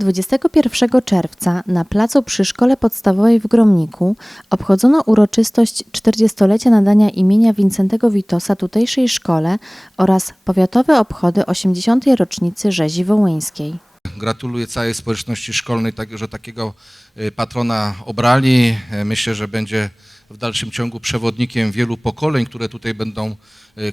21 czerwca na placu przy Szkole Podstawowej w Gromniku obchodzono uroczystość 40-lecia nadania imienia Wincentego Witosa tutejszej szkole oraz powiatowe obchody 80. rocznicy rzezi wołyńskiej. Gratuluję całej społeczności szkolnej, że takiego y, patrona obrali. E, Myślę, że będzie w dalszym ciągu przewodnikiem wielu pokoleń, które tutaj będą y,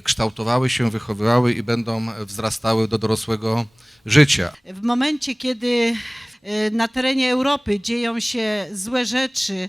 kształtowały się, wychowywały i będą wzrastały do dorosłego życia. W momencie, kiedy e, na terenie Europy dzieją się złe rzeczy,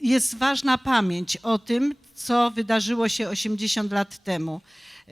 jest ważna pamięć o tym, co wydarzyło się 80 lat temu.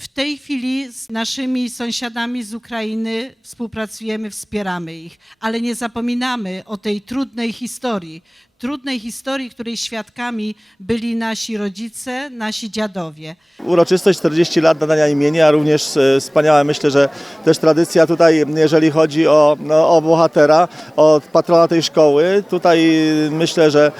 W tej chwili z naszymi sąsiadami z Ukrainy współpracujemy, wspieramy ich, ale nie zapominamy o tej trudnej historii. Trudnej historii, której świadkami byli nasi rodzice, nasi dziadowie. Uroczystość 40 lat nadania imienia, a również e, wspaniała, myślę, że też tradycja tutaj, jeżeli chodzi o, no, o bohatera, o patrona tej szkoły. Tutaj e, myślę, że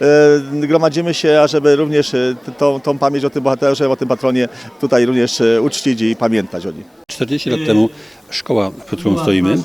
e, gromadzimy się, ażeby również tą, tą pamięć o tym bohaterze, o tym patronie tutaj również uczcić i pamiętać o nim. 40 lat temu szkoła, pod którą stoimy,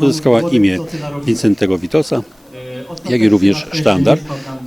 y, uzyskała imię Wincentego Witosa, jak i również sztandar,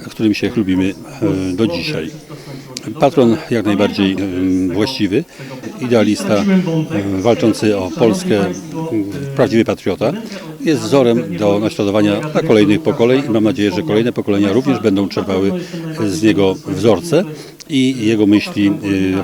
którym się chlubimy y, do dzisiaj. Patron jak najbardziej właściwy, idealista, walczący o Polskę, y, prawdziwy patriota, jest wzorem do naśladowania dla kolejnych pokoleń i mam nadzieję, że kolejne pokolenia również będą czerpały z niego wzorce i jego myśli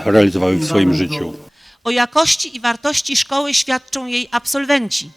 realizowały w swoim życiu. O jakości i wartości szkoły świadczą jej absolwenci.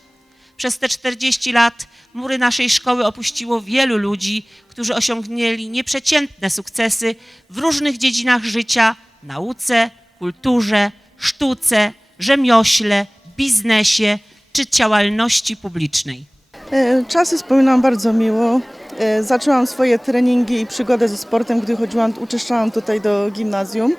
Przez te 40 lat mury naszej szkoły opuściło wielu ludzi, którzy osiągnęli nieprzeciętne sukcesy w różnych dziedzinach życia nauce, kulturze, sztuce, rzemiośle, biznesie czy działalności publicznej. E, Czasy wspominam bardzo miło. E, Zaczęłam swoje treningi i przygodę ze sportem, gdy chodziłam, uczęszczałam tutaj do gimnazjum.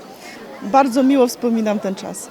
Bardzo miło wspominam ten czas.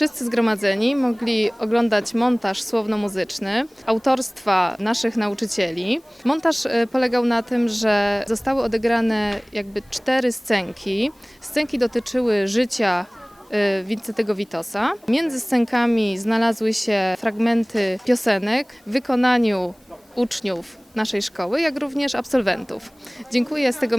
Wszyscy zgromadzeni mogli oglądać montaż słowno-muzyczny autorstwa naszych nauczycieli. Montaż e, polegał na tym, że zostały odegrane jakby cztery scenki. Scenki dotyczyły życia e, Wincentego Witosa. Między scenkami znalazły się fragmenty piosenek w wykonaniu uczniów naszej szkoły, jak również absolwentów. Dziękuję z tego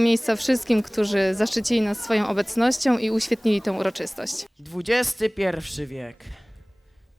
miejsca wszystkim, którzy zaszczycili nas swoją obecnością i uświetnili tę uroczystość. XXI wiek.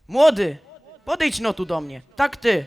Młody, podejdź no tu do mnie. Tak ty.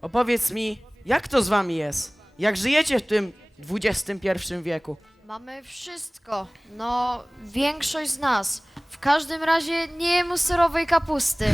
Opowiedz mi, jak to z wami jest? Jak żyjecie w tym XXI wieku? Mamy wszystko. No, większość z nas. W każdym razie nie jemy serowej kapusty.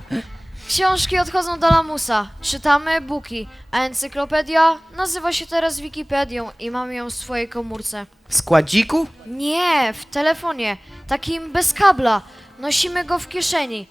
Książki odchodzą do lamusa. Czytamy e-booki, a encyklopedia nazywa się teraz Wikipedią i mamy ją w swojej komórce. W składziku? Nie, w telefonie, takim bez kabla. Nosimy go w kieszeni.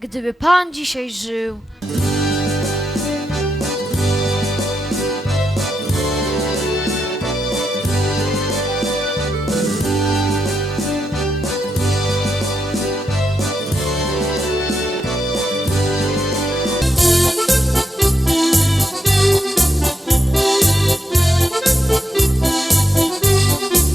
Gdyby pan dzisiaj żył.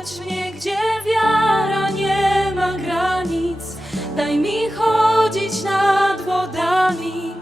Prowadź mnie, gdzie wiara nie ma granic. Daj mi chodzić nad wodami,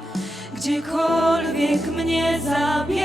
gdziekolwiek mnie zabierzesz.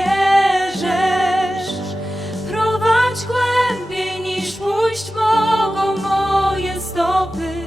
Prowadź głębiej niż pójść mogą moje stopy.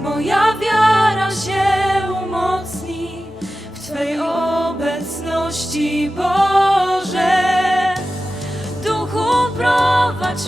Moja wiara się umocni w Twej obecności, Boże.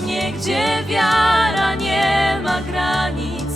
Mnie, gdzie wiara nie ma granic.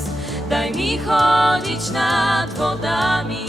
Daj mi chodzić nad wodami.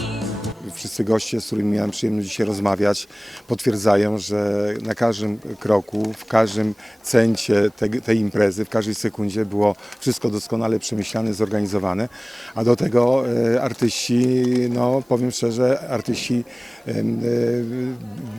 Wszyscy goście, z którymi miałem przyjemność dzisiaj rozmawiać, potwierdzają, że na każdym kroku, w każdym centie te, tej imprezy, w każdej sekundzie było wszystko doskonale przemyślane, zorganizowane, a do tego e, artyści, no powiem szczerze, artyści e,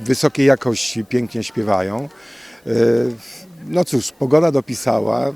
wysokiej jakości pięknie śpiewają. E, No cóż, pogoda dopisała,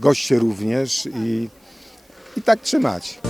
goście również i, i tak trzymać.